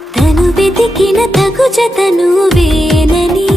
తను వెతికిన తగు జతను వేనని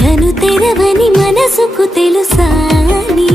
కను తెరవని మనసుకు తెలుసాని.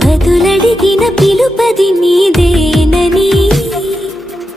బదులడిగిన పిలుపది నీదేనని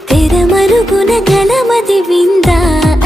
తెరమరుగున గలమది విందా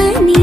అని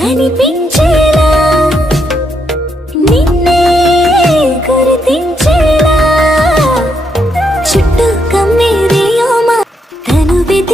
కనిపించేలా నిన్నే గుర్తించేలా చుట్టూ కమ్మేరేయోమా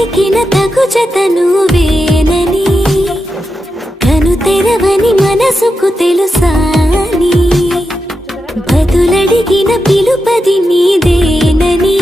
వెతికిన తగు జతను వేనని కను తెరవని మనసుకు తెలుసాని. బదులడిగిన పిలుపది నీదేనని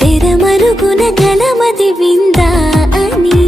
తెరమరుగున గలమది విందా అని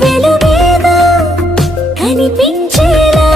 వెలుగేదో కనిపించేలా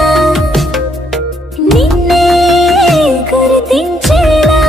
నిన్నే గుర్తించేలా.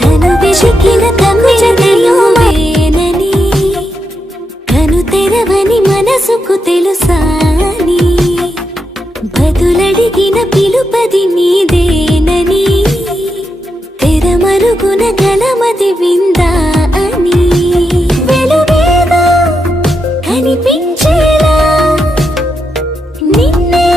తను వెతికిన తమ్మిజతయోమేనని కను మనసుకు తెలుసాని బదులడిగిన పిలుపది నీదేనని? తెరమరుగున గలమది విందా